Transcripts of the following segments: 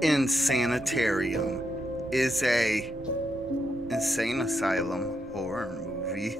Insanitarium is a insane asylum horror movie.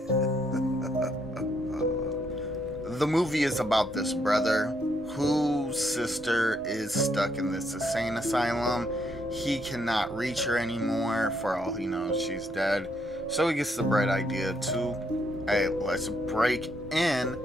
the movie is about this brother whose sister is stuck in this insane asylum. He cannot reach her anymore. For all he knows, she's dead. So he gets the bright idea to, hey, let's break in.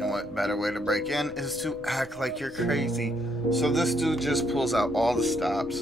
And what better way to break in is to act like you're crazy. So this dude just pulls out all the stops.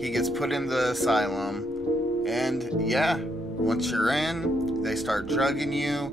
He gets put in the asylum. And yeah, once you're in, they start drugging you.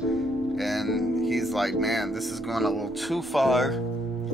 And he's like, man, this is going a little too far.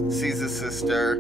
Sees his sister.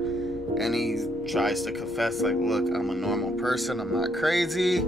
And he tries to confess, like, look, I'm a normal person. I'm not crazy.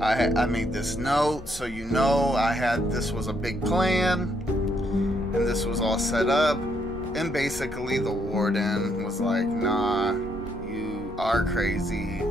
I, I made this note so you know I had this was a big plan and this was all set up and basically the warden was like nah you are crazy.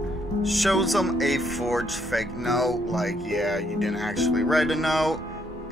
Shows them a forged fake note like yeah you didn't actually write a note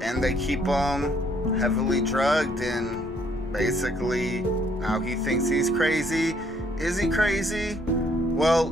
and they keep him heavily drugged and basically now he thinks he's crazy. Is he crazy? Well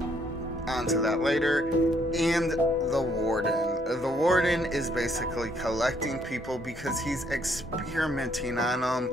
onto that later. And the warden. The warden is basically collecting people because he's experimenting on them.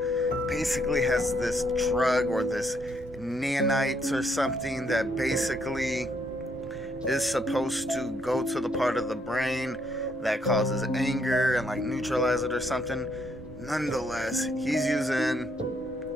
Basically, has this drug or this nanites or something that basically is supposed to go to the part of the brain that causes anger and like neutralize it or something. Nonetheless, he's using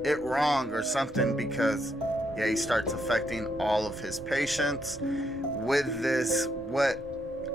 it wrong or something because yeah, he starts affecting all of his patients. With this, what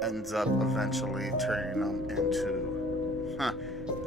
ends up eventually turning them into huh,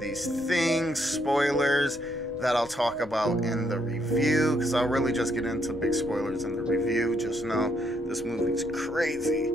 these things, spoilers that I'll talk about in the review because I'll really just get into big spoilers in the review. Just know this movie's crazy.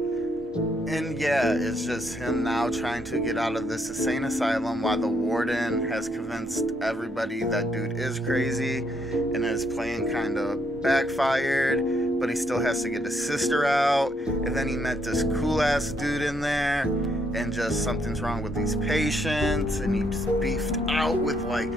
And yeah, it's just him now trying to get out of this insane asylum while the warden has convinced everybody that dude is crazy and is playing kind of backfired, but he still has to get his sister out. And then he met this cool ass dude in there, and just something's wrong with these patients, and he's beefed out with like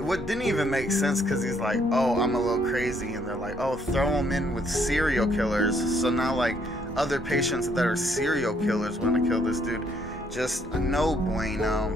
what didn't even make sense because he's like, oh, I'm a little crazy, and they're like, oh, throw him in with serial killers. So now like other patients that are serial killers want to kill this dude. Just no bueno.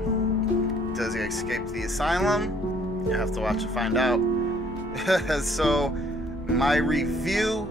Does he escape the asylum? You have to watch to find out. so, my review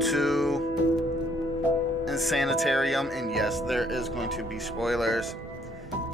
to Insanitarium, and yes, there is going to be spoilers.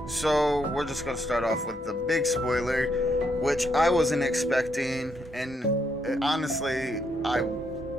So, we're just going to start off with the big spoiler, which I wasn't expecting, and uh, honestly, I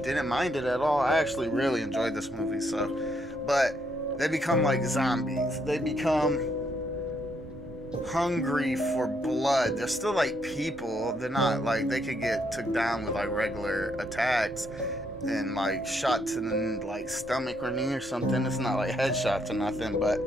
didn't mind it at all. I actually really enjoyed this movie. So, but they become like zombies. They become hungry for blood. They're still like people. They're not like they could get took down with like regular attacks and like shot to the like stomach or knee or something. It's not like headshots or nothing, but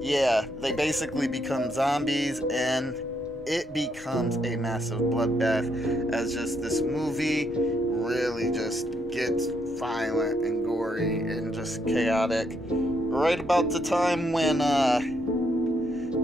yeah, they basically become zombies and it becomes a massive bloodbath as just this movie really just gets violent and gory and just chaotic right about the time when uh,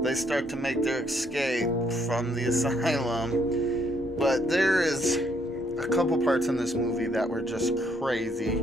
they start to make their escape from the asylum. But there is a couple parts in this movie that were just crazy.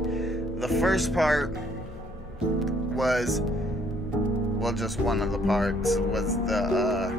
The first part was well just one of the parts was the uh,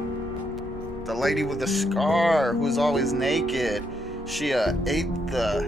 the lady with the scar who's always naked. She uh, ate the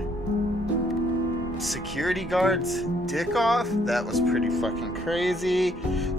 security guard's dick off. That was pretty fucking crazy.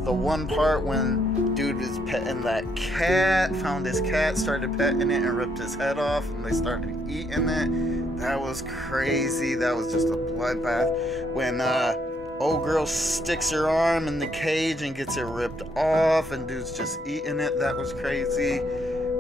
The one part when dude was petting that cat, found his cat, started petting it, and ripped his head off, and they started eating it. That was crazy. That was just a bloodbath. When uh, old girl sticks her arm in the cage and gets it ripped off, and dude's just eating it. That was crazy.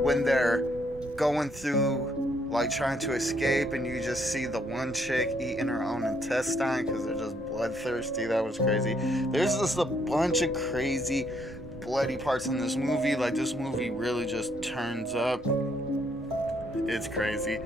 When they're going through like trying to escape and you just see the one chick eating her own intestine because they're just bloodthirsty. That was crazy. There's just a bunch of crazy bloody parts in this movie. Like this movie really just turns up. It's crazy.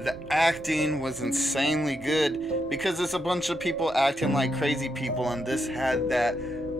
The acting was insanely good because it's a bunch of people acting like crazy people and this had that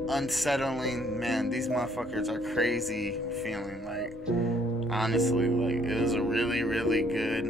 unsettling man these motherfuckers are crazy feeling like honestly like it was a really really good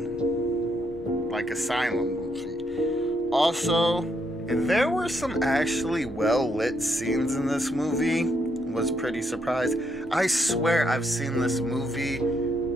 like asylum movie also There were some actually well lit scenes in this movie. Was pretty surprised. I swear I've seen this movie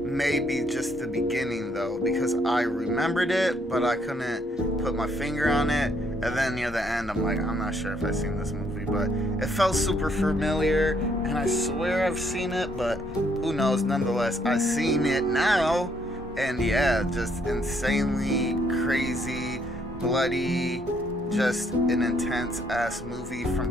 maybe just the beginning though because I remembered it but I couldn't put my finger on it and then near the end I'm like I'm not sure if I've seen this movie but it felt super familiar and I swear I've seen it but who knows nonetheless I've seen it now and yeah just insanely crazy bloody just an intense ass movie from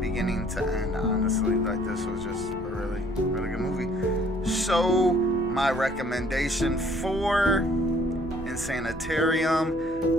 beginning to end honestly like this was just a really really good movie so my recommendation for Insanitarium.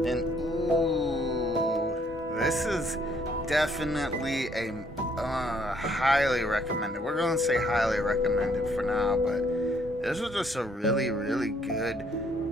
And ooh, this is definitely a uh, highly recommended. We're going to say highly recommended for now, but this was just a really, really good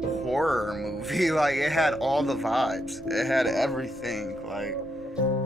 horror movie. Like, it had all the vibes, it had everything. Like,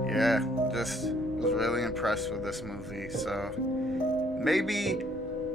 yeah, just was really impressed with this movie. So, maybe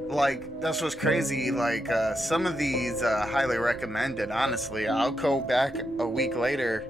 like that's what's crazy like uh, some of these uh, highly recommended honestly i'll go back a week later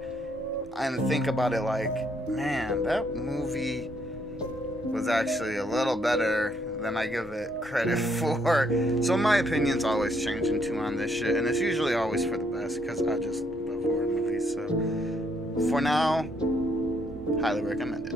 and think about it like man that movie was actually a little better than i give it credit for. So my opinion's always changing too on this shit and it's usually always for the best because i just love horror movies so for now highly recommended